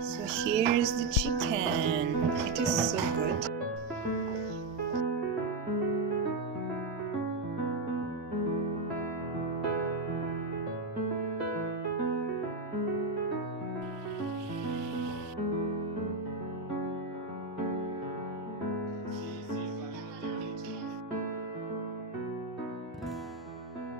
So here's the chicken. It is so good.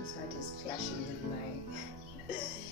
This one is clashing with my.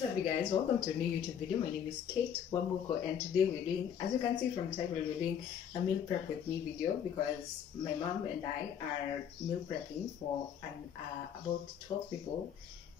What's up, you guys? Welcome to a new YouTube video. My name is Kate Wambuko, and today we're doing, as you can see from the title, we're doing a meal prep with me video because my mom and I are meal prepping for an uh, about 12 people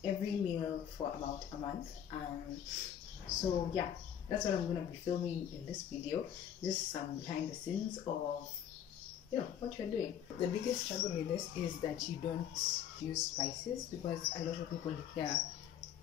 every meal for about a month. Um, so yeah, that's what I'm gonna be filming in this video. Just some behind the scenes of you know what you're doing. The biggest struggle with this is that you don't use spices because a lot of people here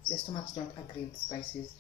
their stomachs don't agree with spices.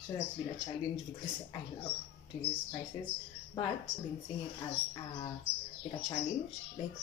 So that's been a challenge because I love to use spices. But I've been seeing it as a, like a challenge. Like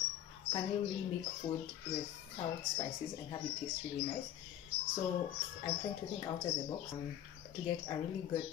can I really make food without spices and have it taste really nice? So I'm trying to think out of the box um, to get a really good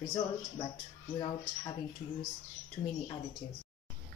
result but without having to use too many additives.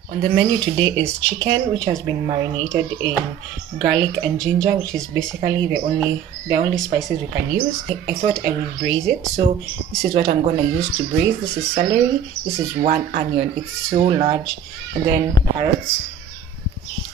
On the menu today is chicken, which has been marinated in garlic and ginger, which is basically the only the only spices we can use. I, thought I would braise it, so this is what I'm gonna use to braise. This is celery. This is one onion. It's so large, and then carrots.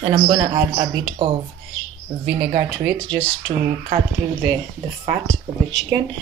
And I'm gonna add a bit of vinegar to it just to cut through the the fat of the chicken,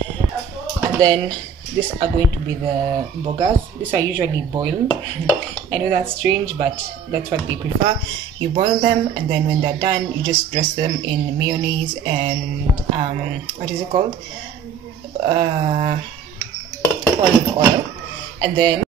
and then these are going to be the bogas these are usually boiled. I know that's strange but that's what they prefer. You boil them and then when they're done you just dress them in mayonnaise and um, what is it called? Uh, olive oil. And then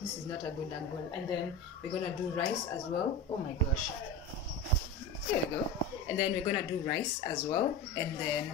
this is not a good angle. And then we're gonna do rice as well. Oh my gosh there we go. And then we're gonna do rice as well and then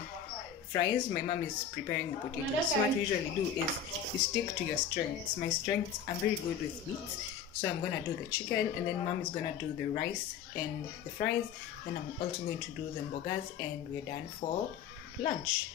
fries. My mom is preparing the potatoes so what we usually do is you stick to your strengths. My strengths i'm very good with meat so i'm gonna do the chicken and then mom is gonna do the rice and the fries. Then i'm also going to do the mbogas and we're done for lunch.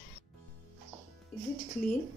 Is it clean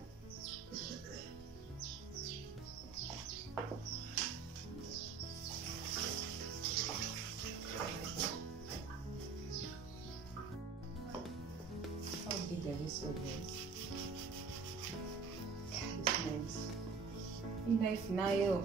Hii knife nayo.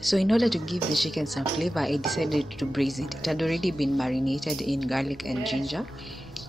So in order to give the chicken some flavor, I decided to braise it. It had already been marinated in garlic and ginger.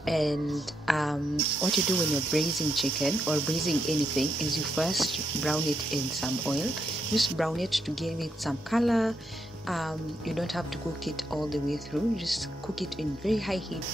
And um, what you do when you're braising chicken or braising anything is you first brown it in some oil. Just brown it to give it some color. Um, you don't have to cook it all the way through. You just cook it in very high heat.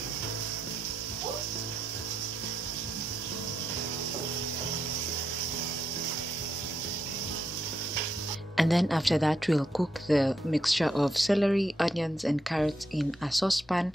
and then after that we'll cook the mixture of celery onions and carrots in a saucepan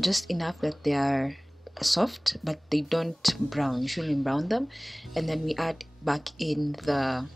just enough that they are soft but they don't brown. You shouldn't brown them. And then we add back in the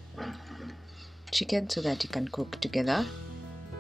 chicken so that you can cook together.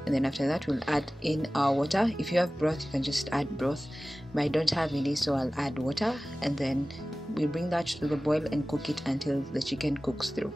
And then after that we'll add in our water. If you have broth you can just add broth. But i don't have any so i'll add water. And then we bring that to the boil and cook it until the chicken cooks through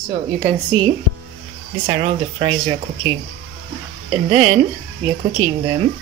So you can see these are all the fries we are cooking. And then we are cooking them.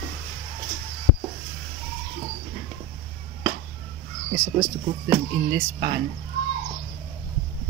We're supposed to cook them in this pan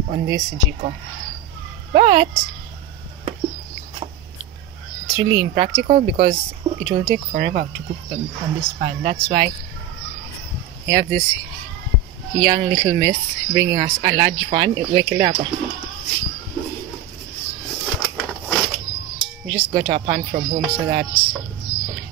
on this jiko. But it's really impractical because it will take forever to cook them on this pan. That's why we have this young little miss bringing us a large pan. We just got our pan from home so that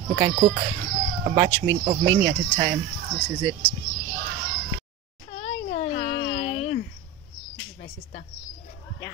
we can cook a batch of mini at a time. This is it. Hi, Nani. Hi. This is my sister. Yeah.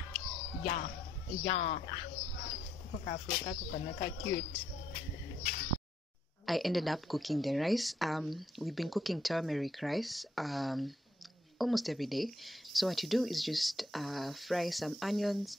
Yeah. Yeah. cute. I ended up cooking the rice. Um, we've been cooking turmeric rice um, almost every day. So what you do is just uh, fry some onions.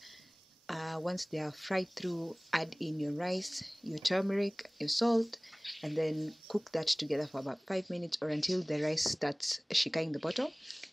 Uh, once they are fried through, add in your rice, your turmeric, your salt, and then cook that together for about five minutes or until the rice starts shaking the bottom.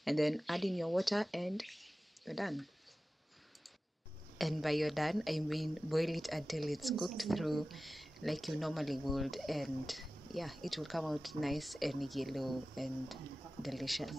And then add in your water and you're done. And by you're done, I mean boil it until it's cooked through like you normally would and yeah it will come out nice and yellow and delicious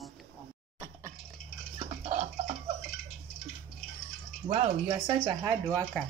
wow you are such a hard worker.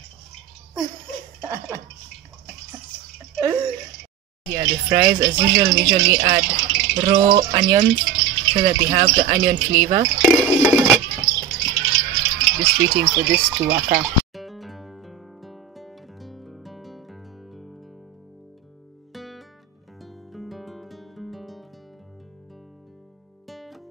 Here the fries as usual we usually add raw onions so that they have the onion flavor. Just waiting for this to work out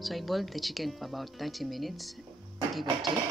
So I boiled the chicken for about 30 minutes, give or take,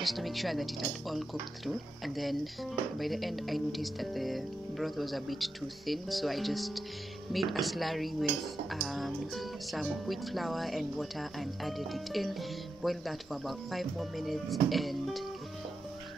just to make sure that it had all cooked through. And then by the end, I noticed that the broth was a bit too thin, so I just made a slurry with um, some wheat flour and water and added it in. Boiled that for about five more minutes, and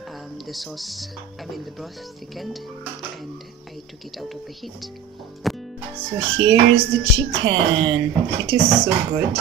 um, the sauce, I mean the broth, thickened, and I took it out of the heat. So here's the chicken. It is so good.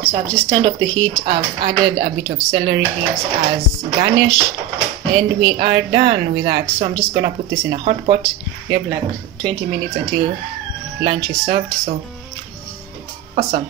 So I've just turned off the heat. I've added a bit of celery leaves as garnish and we are done with that. So I'm just gonna put this in a hot pot. We have like 20 minutes until lunch is served. So awesome.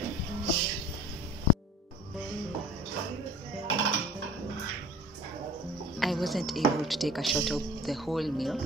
I wasn't able to take a shot of the whole meal,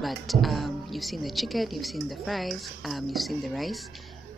but um, you've seen the chicken, you've seen the fries, um, you've seen the rice.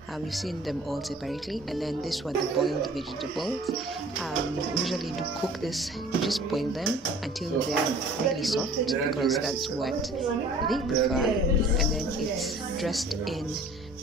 Um, you've seen them all separately, and then this one, the boiled vegetables. Um, usually, to cook this, you just boil them until they are really soft because that's what they prefer, and then it's dressed in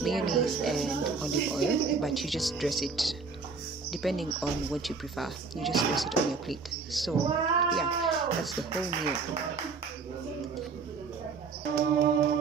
mayonnaise and olive oil, but you just dress it depending on what you prefer. You just dress it on your plate. So, yeah, that's the whole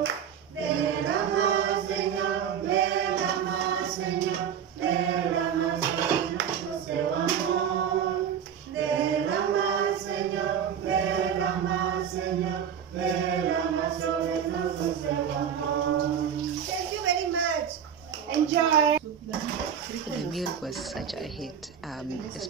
meal.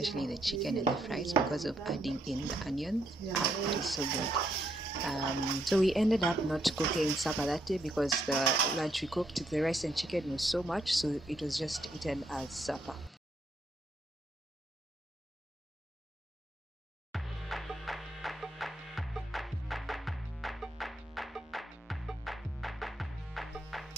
Especially the chicken and the fries because of adding in the onions. Yeah. It was so good. Um, so we ended up not cooking supper that day because the lunch we cooked, the rice and chicken was so much, so it was just eaten as supper.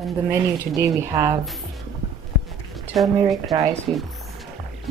On the menu today we have turmeric rice with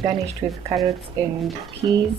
garnished with carrots and peas.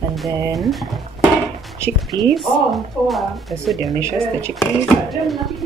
And then chickpeas. Oh, wow. They're so delicious, the chickpeas.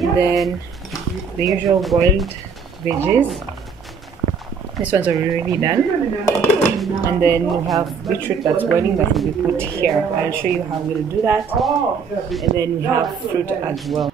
And then the usual boiled veggies. This one's already done. And then we have beetroot that's boiling that will be put here. I'll show you how we'll do that. And then we have fruit as well.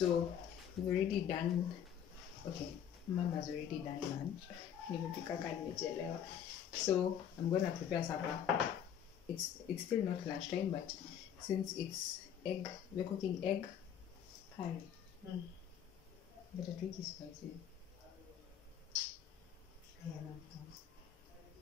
So we've already done okay, mama's already done lunch. nimepikaka nimechelewa. So I'm gonna prepare supper. It's it's still not lunch time but since it's egg, we're cooking egg curry. mm. But the drink is spicy.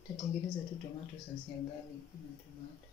Tatengeneza tu tomato sauce ya garlic na tomato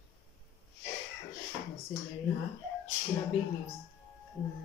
na celery. Na, bay leaves. na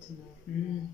carrot na Mm.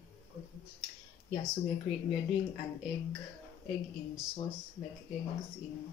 Yeah, so we are we are doing an egg egg in sauce, like eggs in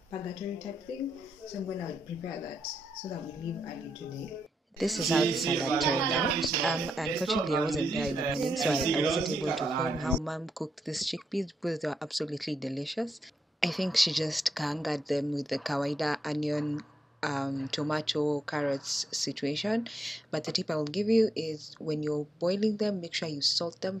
purgatory type thing. So I'm gonna prepare that so that we leave early today. This is how the salad turned out. Um, unfortunately, I wasn't there in the morning, so I, I wasn't able to film how mom cooked these chickpeas because they were absolutely delicious. I think she just kangared them with the kawaida onion, um, tomato, carrots situation. But the tip I will give you is when you're boiling them, make sure you salt them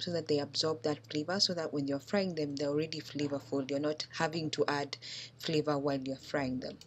so that they absorb that flavor, so that when you're frying them, they're already flavorful. You're not having to add flavor while you're frying them.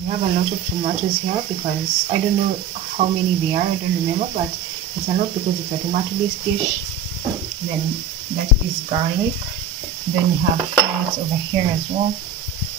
We have a lot of tomatoes here because I don't know how many they are, I don't remember, but it's a lot because it's a tomato based dish. Then that is garlic. Then we have carrots over here as well.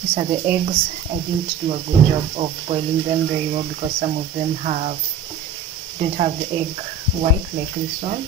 These are the eggs. I didn't do a good job of boiling them very well because some of them have didn't have the egg white like this one.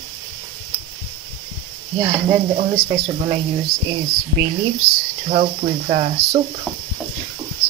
Yeah, and then the only spice we're gonna use is bay leaves to help with the soup.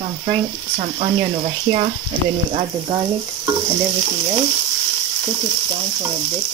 So I'm frying some onion over here, and then we'll add the garlic and everything else. Cook it down for a bit.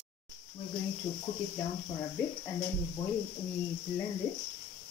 We're going to cook it down for a bit, and then we boil, we blend it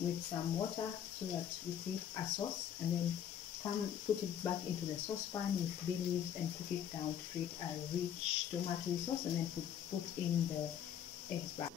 with some water so that we create a sauce, and then come put it back into the saucepan with bay leaves and cook it down to create a rich tomato sauce, and then put put in the eggs back.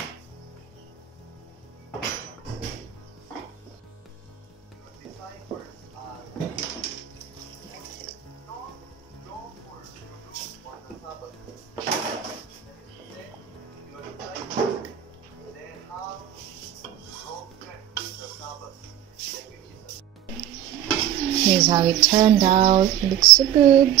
Here's how it turned out. It looks so good.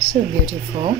So beautiful.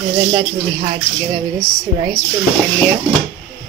And then that will be had together with this rice from earlier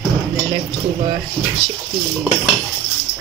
and the leftover chickpeas.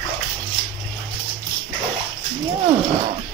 Yeah.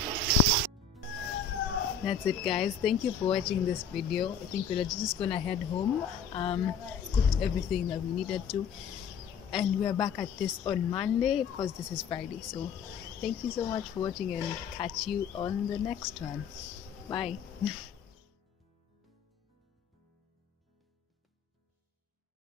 That's it guys. Thank you for watching this video. I think we're just gonna head home um cooked everything that we needed to. And we're back at this on monday because this is friday. So thank you so much for watching and catch you on the next one. Bye